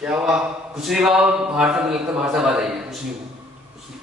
क्या हुआ? कुछ नहीं हुआ बाहर से मुझे लगता बाहर से आवाज़ आई है। कुछ नहीं हुआ। कुछ नहीं।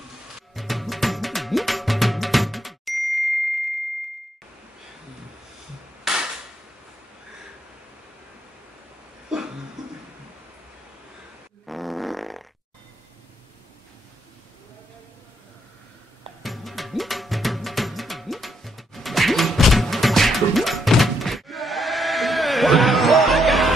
Oh my God!